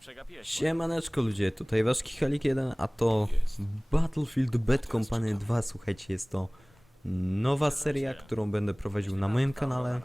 przegapiłeś. Siemaneczko ludzie, tutaj wasz Kichalik 1, a to Battlefield Bad Company 2, słuchajcie, jest to nowa seria, którą będę prowadził na moim kanale.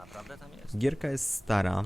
Gierka jest stara,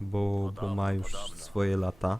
bo, bo ma już swoje lata.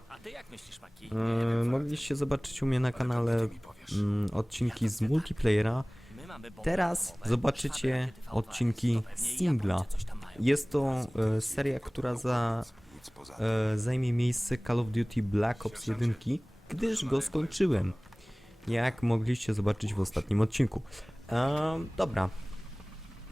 E, mogliście zobaczyć u mnie na kanale mm, odcinki z multiplayera. Teraz zobaczycie Trwa rakiety V2, odcinki singla. Jest to e, seria, która za, e, zajmie miejsce Call of Duty Black Ops 1, gdyż go skończyłem. Jak mogliście zobaczyć w ostatnim odcinku. E, dobra.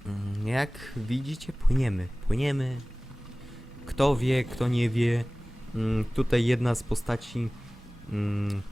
Mm, Jak widzicie, płyniemy. Płyniemy. Kto wie, kto nie wie. Mm, Tutaj jedna z postaci mm,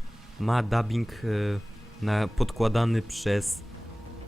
ma dubbing e, na, podkładany przez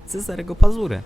Cezarego Pazurę.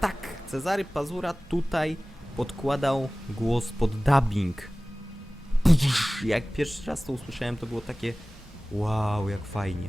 Tak, Cezary Pazura tutaj podkładał głos pod dubbing. Jak pierwszy raz to usłyszałem, to było takie wow, jak fajnie.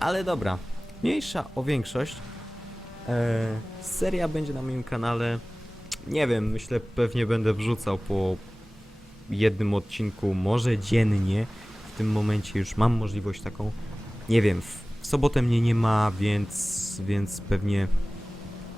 Ale dobra, mniejsza o większość. E, seria będzie na moim kanale. Nie wiem, myślę pewnie będę wrzucał po jednym odcinku, może dziennie. W tym momencie już mam możliwość taką. Nie wiem, w, w sobotę mnie nie ma, więc, więc pewnie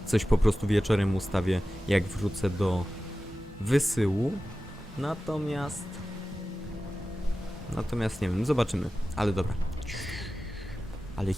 coś po prostu wieczorem ustawię, jak wrócę do wysyłu. Natomiast. Natomiast nie wiem, zobaczymy. Ale dobra. Ale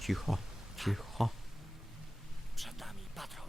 cicho, cicho. Przed nami patrol.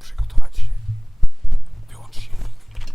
Przygotować się. Wyłącz silnik.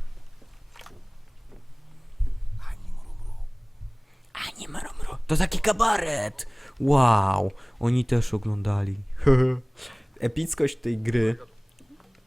Ani mrumru. A nie mromro. To taki kabaret! Wow! Oni też oglądali. Epickość tej gry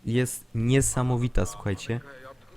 jest niesamowita, słuchajcie.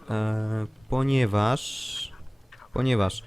E, ponieważ. Ponieważ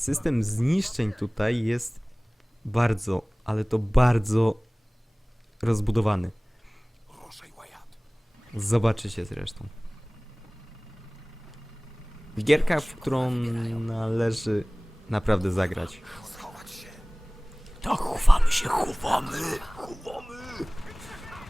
system zniszczeń tutaj jest bardzo, ale to bardzo rozbudowany. Wyatt. Zobaczycie zresztą. Gierka, w którą należy naprawdę zagrać. Się. To chowamy się, chowamy, chowamy.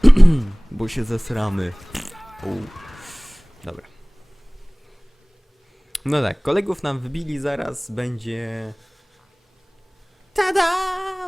Bo się zesramy. U. Dobra. No tak, kolegów nam wybili, zaraz będzie... Tada!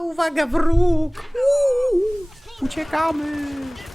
Uwaga, wróg! Uuu, uciekamy!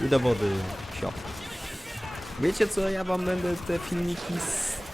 I do wody. Sio. Wiecie co, ja wam będę te filmiki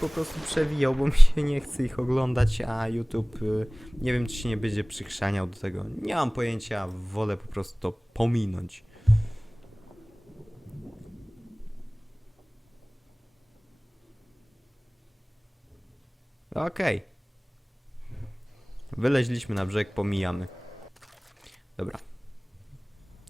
po prostu przewijał, bo mi się nie chce ich oglądać, a YouTube y, nie wiem czy się nie będzie przychrzaniał do tego. Nie mam pojęcia, wolę po prostu to pominąć. Okej. Wyleźliśmy na brzeg, pomijamy. Dobra.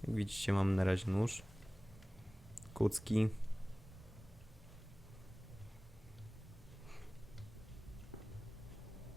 Jak widzicie mam na razie nóż. Kucki.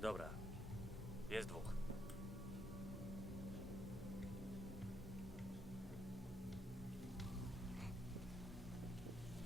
Dobra. Jest dwóch.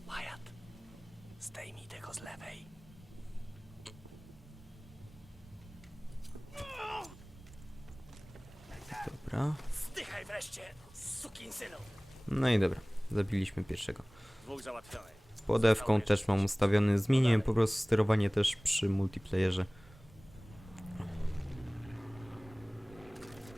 Wyatt. Zdejmij tego z lewej. Dobra. Zdychaj wreszcie, sukinsynu. No i dobra. Zabiliśmy pierwszego. Dwóch załatwionych. Podewką też mam ustawiony. Zmieniłem po prostu sterowanie też przy multiplayerze.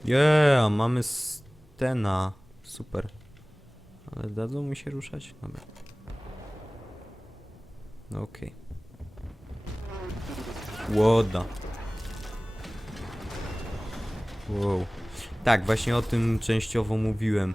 Yeah, mamy Stena. Super. Ale dadzą mi się ruszać? Dobra. No okej. Łoda. Wow. Tak, właśnie o tym częściowo mówiłem.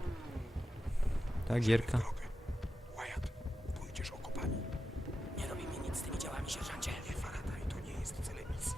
Tak, Gierka? Drogę. Wyatt, pójdziesz okopani. Nie robi mi nic z tymi działami, sierżancie. Nie Faraday, to nie jest cel misji.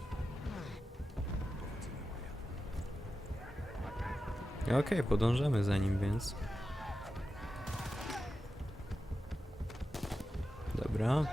Powodzenia, Wyatt. Okej, podążamy za nim, więc. Dobra.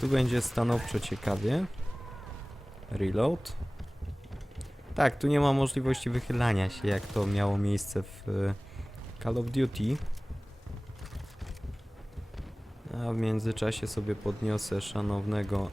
Tu będzie stanowczo ciekawie. Reload. Tak, tu nie ma możliwości wychylania się, jak to miało miejsce w e, Call of Duty. A w międzyczasie sobie podniosę szanownego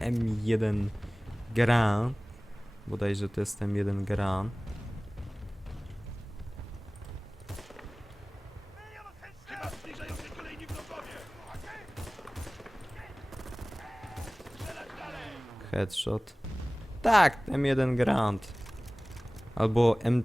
M1 Grand. Bodajże to jest M1 Grand. Headshot. Tak, M1 Grand. Albo M...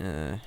E,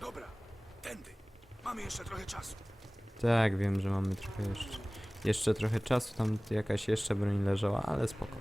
Dobra, tędy. Mamy jeszcze trochę czasu. tak, wiem, że mamy trochę jeszcze... Jeszcze trochę czasu, tam jakaś jeszcze broń leżała, ale spoko.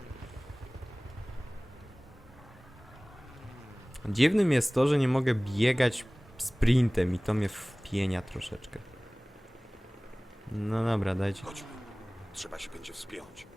Dziwnym jest to, że nie mogę biegać sprintem i to mnie wpienia troszeczkę. No dobra, dajcie. Chodźmy. Trzeba się będzie wspiąć.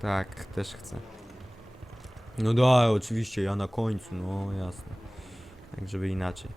Tak, też chcę. No daj, oczywiście, ja na końcu, no jasne. Tak, żeby inaczej.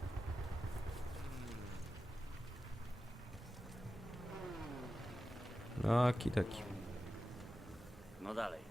Taki, taki. No dalej.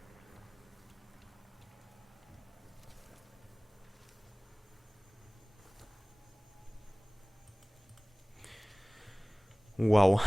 Wow.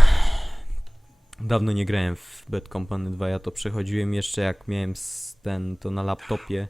Dawno nie grałem w Bad Company 2, ja to przechodziłem jeszcze jak miałem ten, to na laptopie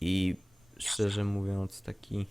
i szczerze mówiąc taki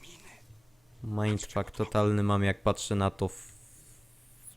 mindfuck totalny mam jak patrzę na to w,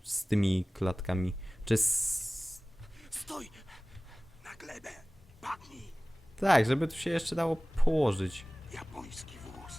z tymi klatkami, czy z... Stój! Na glebę. Padnij. Tak, żeby tu się jeszcze dało położyć. Japoński wóz.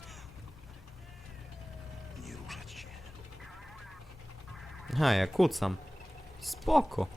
Nie ruszać się. Aha, ja kucam. Spoko.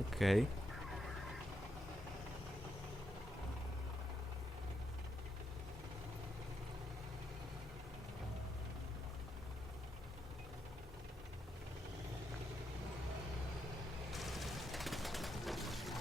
Okej.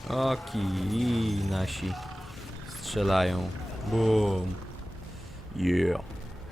Oki, nasi strzelają. Boom. Yeah.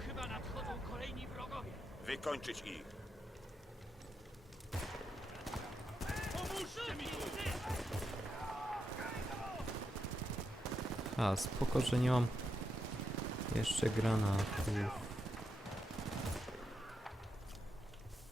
Chyba nadchodzą kolejni wrogowie. Wykończyć ich. Pomóżcie mi tu! A, spoko, że nie mam jeszcze granatów.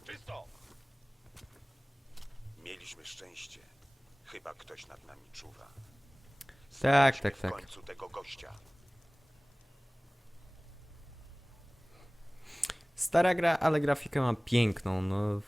Czysto! Mieliśmy szczęście. Chyba ktoś nad nami czuwa. Tak, Znajdźmy tak, w tak. końcu tego gościa. Stara gra, ale grafikę ma piękną, no.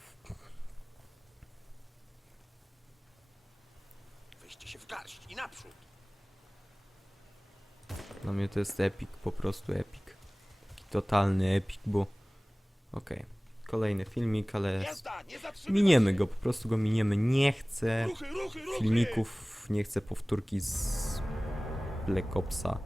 Weźcie się w garść i naprzód. Dla mnie to jest epic, po prostu epic. Taki totalny epic, bo... Okej. Kolejny filmik, ale miniemy go, po prostu go miniemy. Nie chcę filmików, nie chcę powtórki z Black Opsa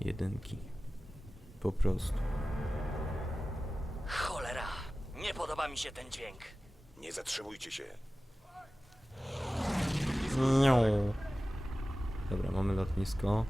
jedynki. Po prostu. Cholera! Nie podoba mi się ten dźwięk. Nie zatrzymujcie się. Nią. Dobra, mamy lotnisko.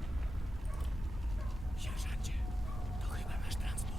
Sierżancie, to chyba nasz transport.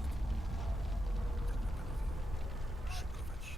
Szykować się.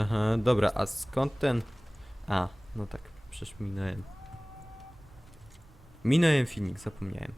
Aha, dobra, a skąd ten... A, no tak, przecież minąłem. Minąłem filmik, zapomniałem.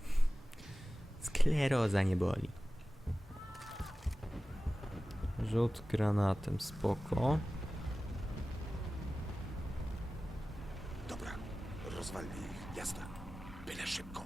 Skleroza nie boli. Rzut granatem, spoko. Dobra, rozwalmy ich. Jazda. Byle szybko.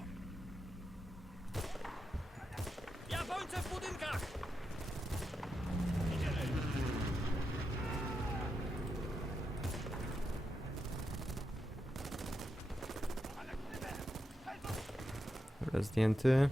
Dobra, zdjęty.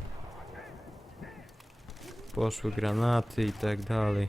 Poszły granaty i tak dalej.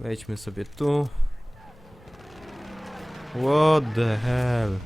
Wejdźmy sobie tu. What the hell?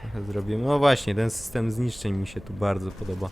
Trochę zrobimy. No właśnie, ten system zniszczeń mi się tu bardzo podoba.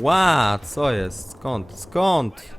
Ła, co jest? Skąd? Skąd?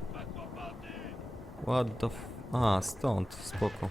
What the f... A, stąd, spoko.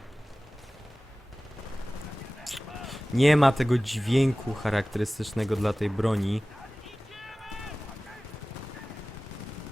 Nie ma tego dźwięku charakterystycznego dla tej broni.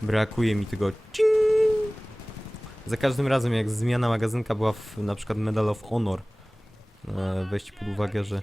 Brakuje mi tego cing. Za każdym razem jak zmiana magazynka była w na przykład Medal of Honor. E, weźcie pod uwagę, że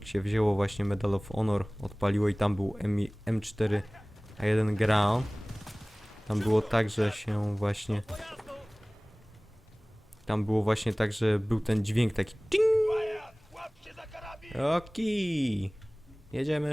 się wzięło właśnie Medal of Honor, odpaliło i tam był M M4 A1 Ground. Tam było tak, że się właśnie... Tam było właśnie tak, że był ten dźwięk taki cing. Oki! Jedziemy!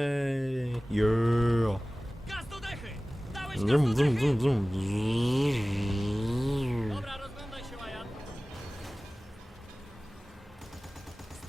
Yeah! Gaz do Zum, zum, zum, zum. Dobra, rozglądaj się, Wyatt.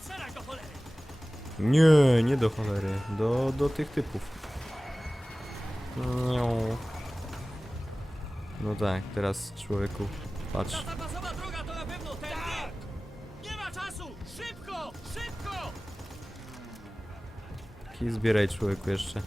Strzelaj do cholery! Nie, nie do cholery. Do, do tych typów. No. No tak, teraz człowieku, patrz. Zapasowa I zbieraj człowieku jeszcze.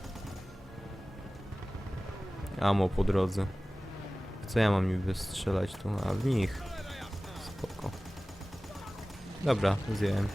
Amo po drodze. Co ja mam niby strzelać tu? A w nich. Spoko. Dobra, zjem.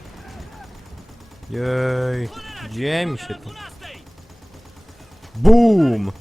Jej. Gdzie mi się to? 12! BOOM!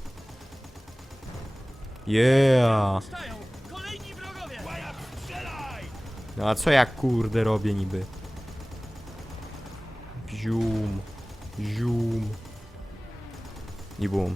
Yeah! No a co ja kurde robię niby? Zium. Zium. I bum.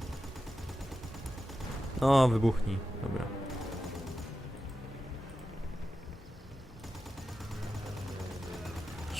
No, wybuchnij. Dobra.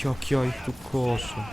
Jak ja ich tu koszę.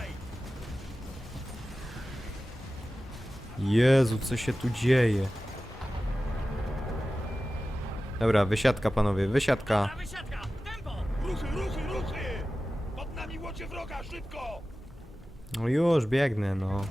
Jezu, co się tu dzieje? Dobra, wysiadka panowie, wysiadka. Wysiadka! Tempo! Ruchy, ruchy, ruchy! Pod nami łodzie wroga, szybko! No już, biegnę, no.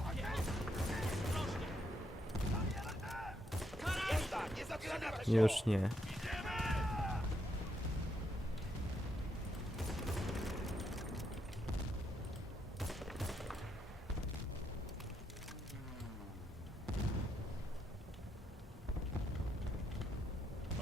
Już nie.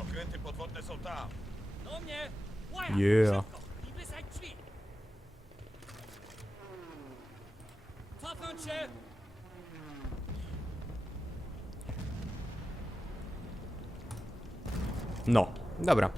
Okręty podwodne są tam. Do mnie! Yeah. Szybko! I wysadź drzwi! Się! No, dobra.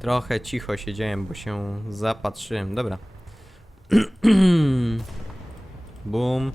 Trochę cicho siedziałem, bo się zapatrzyłem. Dobra. Boom.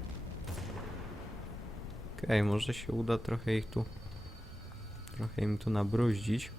Okej, może się uda trochę ich tu... Trochę im tu nabruździć.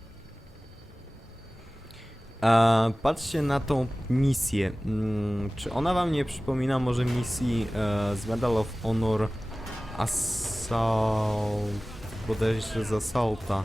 A, patrzcie na tą misję. Mm, czy ona wam nie przypomina może misji e, z Medal of Honor Assault... Bodajże z Assaulta.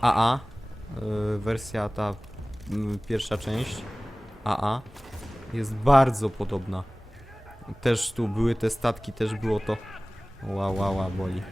AA. y, wersja ta mm, pierwsza część. AA. Jest bardzo podobna. Też tu były te statki, też było to. Ła, ła, ła, boli.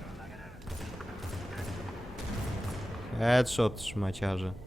Headshot, szmaciarze.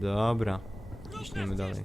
Dobra. Ciśniemy dalej.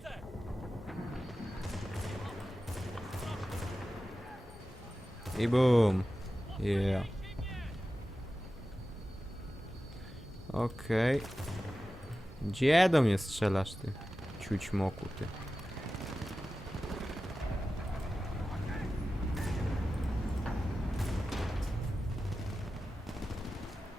I boom. Yeah. Okej. Gdzie do mnie strzelasz ty? Ciuć moku ty.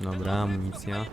Dobra, amunicja.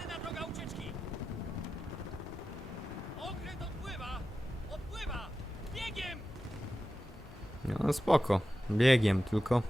No spoko. Biegiem tylko.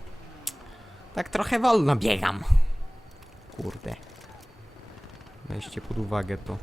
Tak trochę wolno biegam. Kurde. Weźcie pod uwagę to.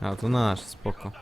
A to nasz, spoko.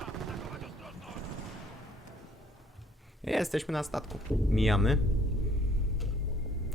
Jesteśmy na statku. Mijamy.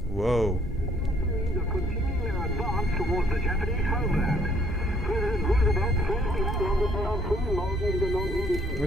Wow.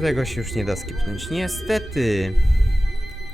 Tego się już nie da skipnąć. Niestety.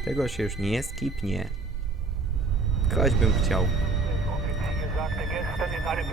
Tego się już nie skipnie. Choćbym chciał. Offizier sagte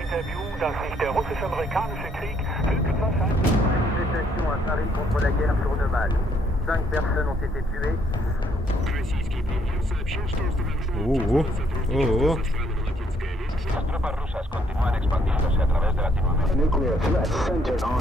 gestern in einem Interview, dass sich der russisch-amerikanische Krieg höchstwahrscheinlich... Manifestation à Paris contre la guerre sur deux mâles. Cinq personnes ont été tuées. Uuu. Uuu. Nuclear threat centered on...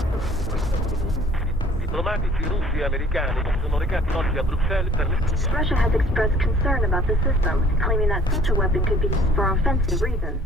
diplomatici russi e americani si sono recati oggi a Bruxelles per le Russia has expressed concern about the system, claiming that such a weapon could be used for offensive reasons.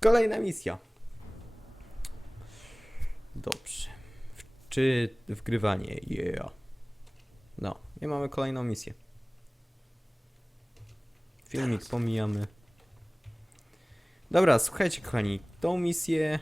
Kolejna misja. Dobrze. Czy wgrywanie? Yeah. No, i mamy kolejną misję. Filmik pomijamy. Dobra, słuchajcie kochani, tą misję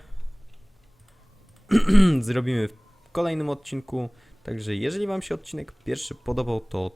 zrobimy w kolejnym odcinku. Także jeżeli wam się odcinek pierwszy podobał, to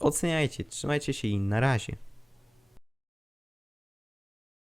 oceniajcie, trzymajcie się i na razie.